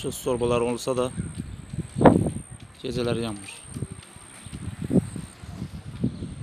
Işıq sorbaları olsa da gecələr yanmır.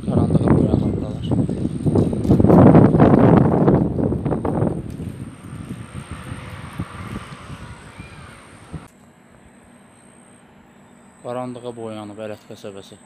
Qaranlığa boyanır buralar. Qaranlığa boyanıb Ələt qəsəbəsi.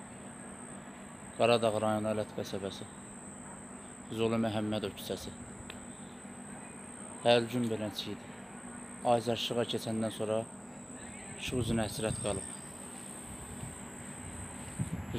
Qaradağ rayonu Ələt qəsəbəsi. Zolu Məhəmmədov küçəsi. Hər gün beləncə idi. Ayzər işığa keçəndən sonra işıq üzünə həsrət qalıb.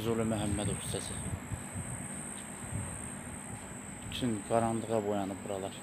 Zolu Məhəmmədov küçəsi. Bütün qaranlığa boyanıb buralar.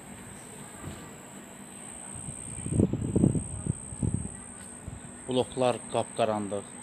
Bloklar qapqaranlıq.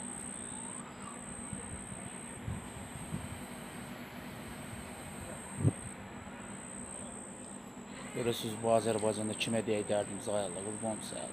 Görürsünüz bu Azərbaycanda kimə deyək dərdimiz ay Allah, qurban sizə.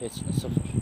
Heç nə sıfır.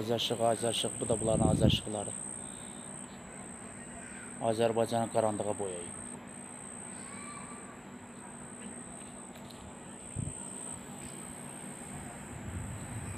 Azərşıq, Azərşıq, bu da bunların Azərşıqları. Azərbaycanı qaranlığa boyayıb.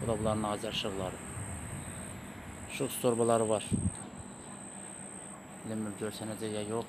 Bu da bunların Azərşıqları. Işıq torbaları var. Bilmir görsənəcək ya yox.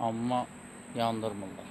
Amma yandırmırlar.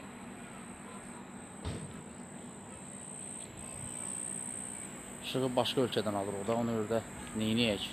İşığı başqa ölkədən alırıq da, onu orada neyniyək?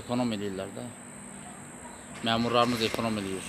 Ekonom edirlər də. Məmurlarımız ekonom edir.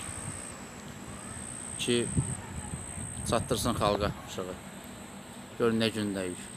Ki, çatdırsın xalqa işığı. Gör nə gündəyik.